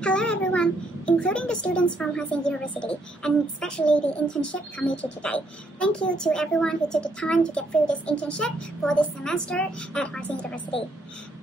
Hello everyone, including the students from Hoa Sen University and especially the internship committee today. Thank you to everyone who took the time to get through this internship for this semester at Hoa Sen University.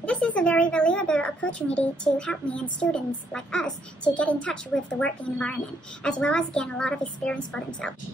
This is a very valuable opportunity to help me and students like us to get in touch with the working environment as well as gain a lot of experience for themselves.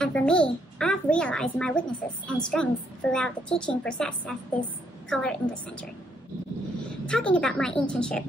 And for me, I've realized my weaknesses and strengths throughout the teaching process at this Color English Center. Talking about my internship,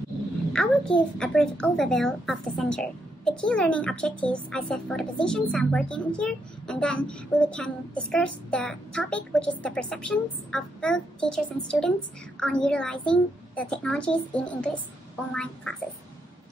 I will give a brief overview of the center, the key learning objectives I set for the positions I'm working in here, and then we can discuss the topic, which is the perceptions of both teachers and students on utilizing the technologies in English online classes.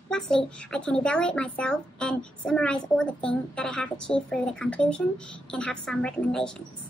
Lastly, I can evaluate myself and summarize all the things that I have achieved through the conclusion and have some recommendations.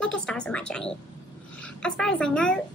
Let's get started on my journey. As far as I know,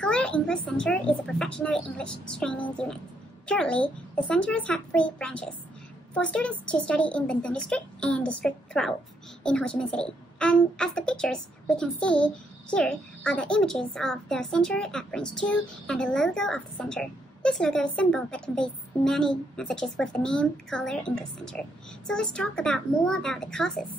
Color English Center is a professional English training unit. Currently, the center has had three branches for students to study in Binh District and District 12 in Ho Chi Minh City. And as the pictures we can see here are the images of the center at branch 2 and the logo of the center. This logo is simple but conveys many messages with the name Color English Center. So let's talk about more about the courses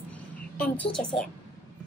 and teachers here.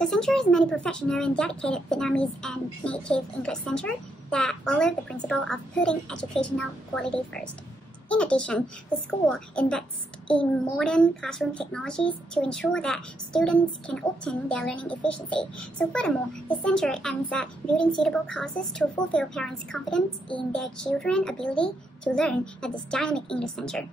The center is many professional and dedicated Vietnamese and native English center that follow the principle of putting educational quality first. In addition, the school invests in modern classroom technologies to ensure that students can obtain their learning efficiency. So furthermore, the center aims at building suitable courses to fulfill parents' confidence in their children's ability to learn at this dynamic English center.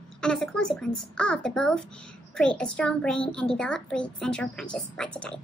And as a consequence of the both, create a strong brain and develop three central branches like today.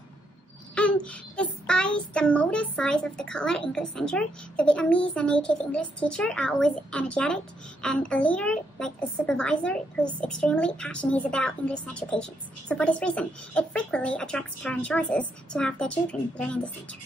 And despite the modest size of the Color English Center, the Vietnamese and native English teacher are always energetic and a leader, like a supervisor, who's extremely passionate about English education. So for this reason, it frequently attracts parent choices to have their children learn in the center.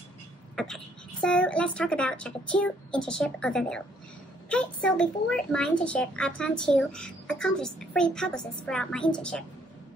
Okay, so let's talk about chapter 2, internship overview. Okay, so before my internship, I plan to accomplish three purposes throughout my internship.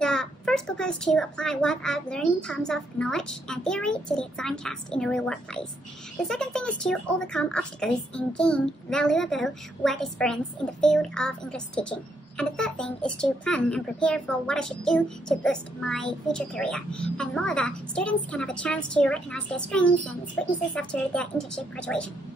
The first purpose to apply what I've learned in terms of knowledge and theory to the exam test in a real workplace. The second thing is to overcome obstacles and gain valuable work experience in the field of English teaching. And the third thing is to plan and prepare for what I should do to boost my future career. And moreover, students can have a chance to recognize their strengths and weaknesses after their internship graduation.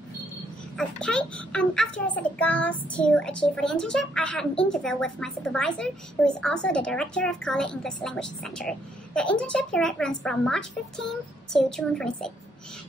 Okay, and after I set the goals to achieve for the internship, I had an interview with my supervisor, who is also the director of Color English Language Center. The internship period runs from March 15th to June 26th.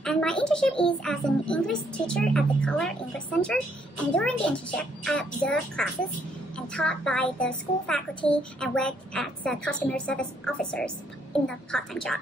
And my internship is as an English teacher at the Color English Center. And during the internship, I observed classes and taught by the school faculty and worked as a customer service officers in the part-time job.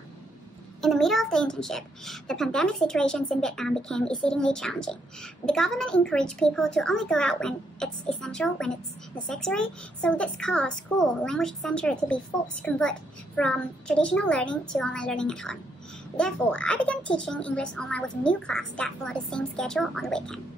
In the middle of the internship, the pandemic situations in Vietnam um, became exceedingly challenging. The government encouraged people to only go out when it's essential, when it's necessary, so this caused school language center to be forced to convert from traditional learning to online learning at home. Therefore, I began teaching English online with a new class that followed the same schedule on the weekend.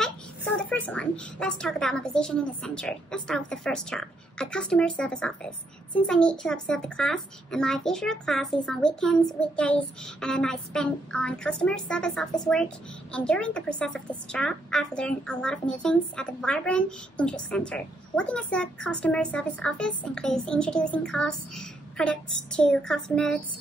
Okay, so the first one, let's talk about my position in the center. Let's start with the first job, a customer service office. Since I need to observe the class, and my future class is on weekends, weekdays, and I spend on customer service office work, and during the process of this job, I've learned a lot of new things at the Vibrant Interest Center. Working as a customer service office includes introducing costs, products to customers,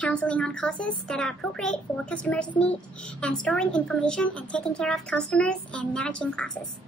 counseling on courses that are appropriate for customers' needs, and storing information and taking care of customers and managing classes.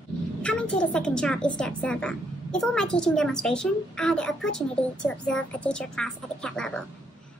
Coming to the second job is the observer. Before my teaching demonstration, I had the opportunity to observe a teacher class at the CAT level.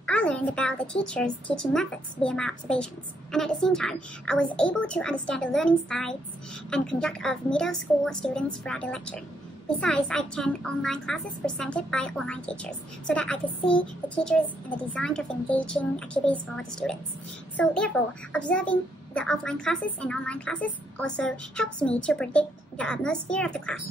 I learned about the teacher's teaching methods via my observations, and at the same time, I was able to understand the learning styles and conduct of middle school students throughout the lecture. Besides, I attend online classes presented by online teachers so that I could see the teachers and the design of engaging activities for the students. So therefore, observing the offline classes and online classes also helps me to predict the atmosphere of the class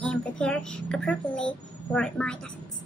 and prepare appropriately for my lessons.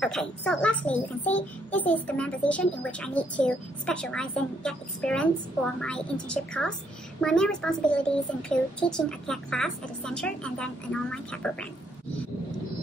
Okay, so lastly, you can see this is the main position in which I need to specialize and get experience for my internship course. My main responsibilities include teaching a CAT class at a center and then an online CAT program.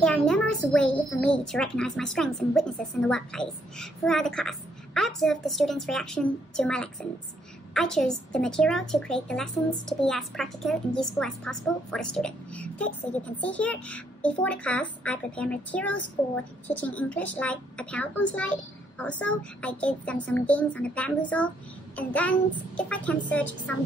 There are numerous ways for me to recognize my strengths and weaknesses in the workplace. Throughout the class, I observe the students' reaction to my lessons. I chose the material to create the lessons to be as practical and useful as possible for the student. Okay, so you can see here, before the class, I prepare materials for teaching English like a PowerPoint slide. Also, I gave them some games on the Baamboozle, and then if I can search some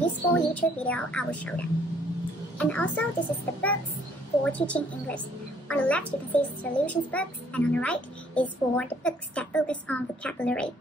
useful YouTube video, I will show them. And also, this is the books for teaching English. On the left, you can see solutions books, and on the right is for the books that focus on vocabulary.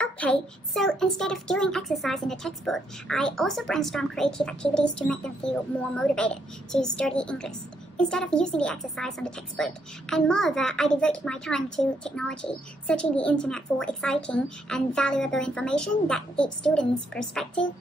Okay, so instead of doing exercise in the textbook, I also brainstorm creative activities to make them feel more motivated to study English instead of using the exercise on the textbook. And moreover, I devote my time to technology, searching the internet for exciting and valuable information that gives students perspective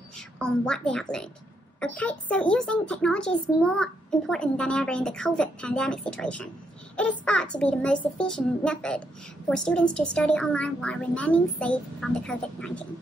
on what they have learned. Okay, so using technology is more important than ever in the COVID pandemic situation. It is thought to be the most efficient method for students to study online while remaining safe from the COVID-19.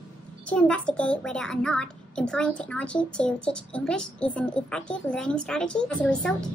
To investigate whether or not employing technology to teach English is an effective learning strategy, as a result,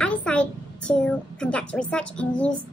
I decided to conduct research and use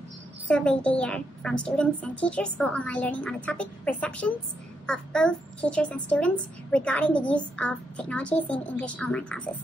survey data from students and teachers for online learning on the topic perceptions of both teachers and students regarding the use of technologies in English online classes.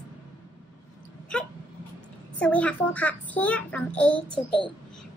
So we have four parts here from A to B.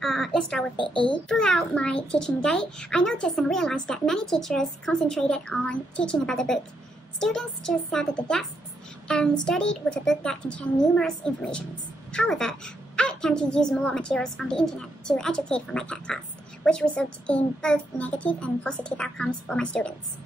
Uh, let's start with the A. Throughout my teaching day, I noticed and realized that many teachers concentrated on teaching about the book. Students just sat at the desks and studied with a book that contained numerous informations. However, I attempt to use more materials from the internet to educate for my CAT class which results in both negative and positive outcomes for my students.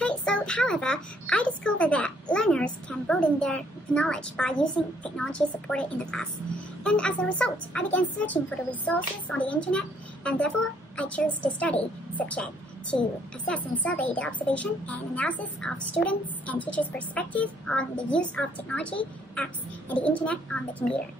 Okay, so however, I discovered that learners can broaden their knowledge by using technology supported in the class. And as a result, I began searching for the resources on the internet, and therefore I chose to study subject to assess and survey the observation and analysis of students and teachers' perspective on the use of technology, apps, and the internet on the computer.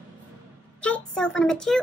Okay, so for number two,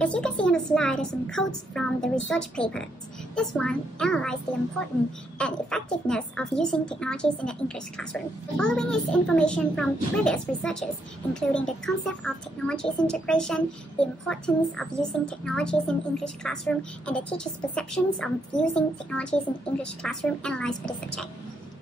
as you can see on the slide, there's some quotes from the research paper. This one analyzed the importance and effectiveness of using technologies in the English classroom. The following is information from previous researchers, including the concept of technologies integration, the importance of using technologies in English classroom, and the teacher's perceptions of using technologies in English classroom analyzed for the subject.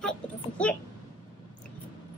Okay, you can see here.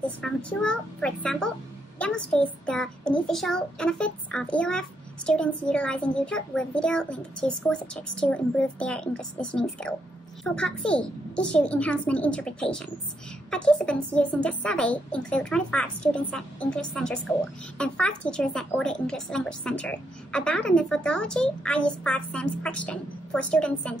This from QO, for example, demonstrates the beneficial benefits of EOF, students utilizing YouTube with video linked to school subjects to improve their English listening skill. For Part C, issue enhancement interpretations. Participants using this survey include 25 students at English Center School and 5 teachers at Order English Language Center. About the methodology, I used 5 SAMS question for students and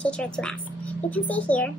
teachers to ask. You can see here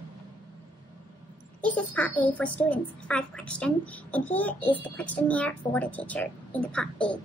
this is part A for students, five questions, and here is the questionnaire for the teacher in the part B.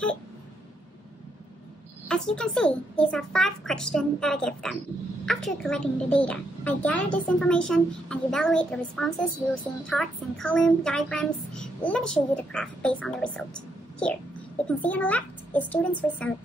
Okay. As you can see, these are five questions that I give them. After collecting the data, I gather this information and evaluate the responses using charts and column diagrams. Let me show you the graph based on the result. Here, you can see on the left is students' result,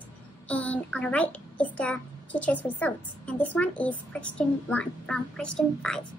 and on the right is the teacher's results. And this one is question 1 from question 5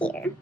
here.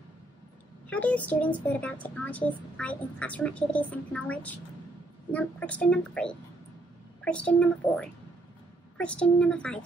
How do students feel about technologies applied in classroom activities and knowledge? Num question number three. Question number four. Question number five.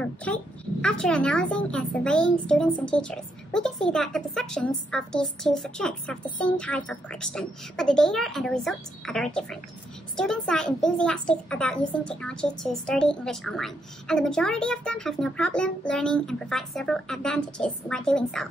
Okay, after analyzing and surveying students and teachers, we can see that the perceptions of these two subjects have the same type of question, but the data and the results are very different. Students are enthusiastic about using technology to study English online, and the majority of them have no problem learning and provide several advantages while doing so.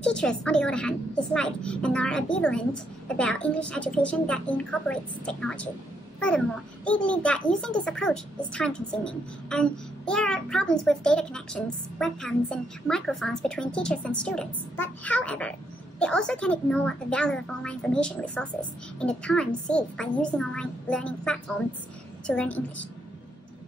Teachers, on the other hand, dislike and are ambivalent about English education that incorporates technology. Furthermore, they believe that using this approach is time consuming, and there are problems with data connections, webcams, and microphones between teachers and students. But however, they also can ignore the value of online information resources and the time saved by using online learning platforms to learn English.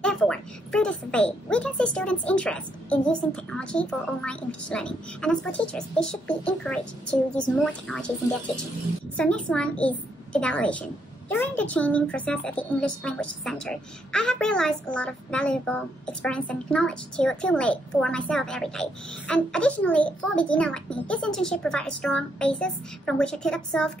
Therefore, through this survey, we can see students' interest in using technology for online English learning. And as for teachers, they should be encouraged to use more technologies in their teaching. So next one is evaluation. During the training process at the English Language Center, I have realized a lot of valuable experience and knowledge to accumulate for myself every day. And additionally, for a beginner like me, this internship provides a strong basis from which I could absorb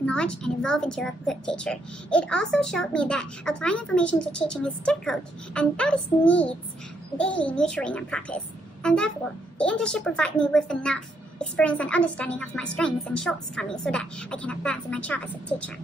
knowledge and evolve into a good teacher. It also showed me that applying information to teaching is difficult, and that it needs daily nurturing and practice. And therefore, the internship provided me with enough experience and understanding of my strengths and shortcomings so that I can advance in my job as a teacher.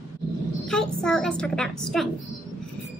Okay, so let's talk about strength.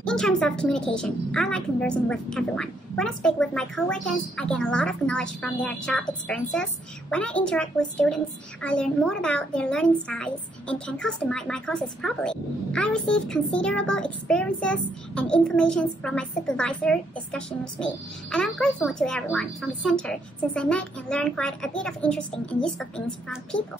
In terms of communication, I like conversing with everyone. When I speak with my coworkers, I gain a lot of knowledge from their job experiences. When I interact with students, I learn more about their learning styles and can customize my courses properly. I receive considerable experiences and information from my supervisor discussion with me, and I'm grateful to everyone from the center since I met and learned quite a bit of interesting and useful things from people.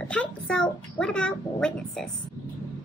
Okay, so what about weaknesses?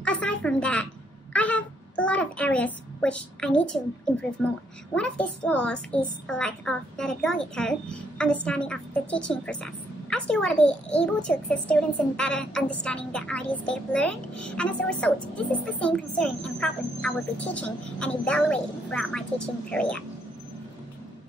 Aside from that, I have a lot of areas which I need to improve more. One of these flaws is a lack of pedagogical understanding of the teaching process. I still want to be able to assist students in better understanding the ideas they've learned, and as a result, this is the same concern and problem I will be teaching and evaluating throughout my teaching career.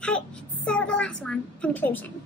Okay, so the last one, conclusion.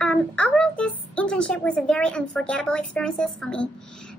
Um, overall, this internship was a very unforgettable experience for me,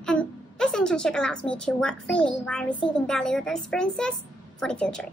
and this internship allows me to work freely while receiving valuable experiences for the future.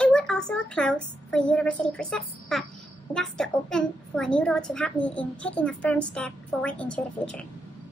It would also close for university process, but that's the open for a new door to help me in taking a firm step forward into the future.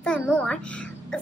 Furthermore,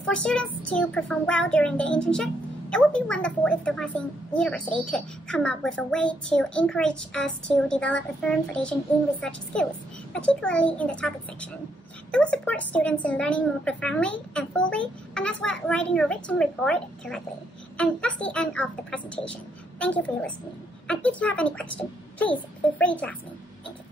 for students to perform well during the internship, it would be wonderful if the Rising University could come up with a way to encourage us to develop a firm foundation in research skills, particularly in the topic section. It would support students in learning more profoundly and fully, and as well writing a written report correctly. And that's the end of the presentation. Thank you for your listening. And if you have any questions, please feel free to ask me. Thank you.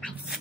Bye.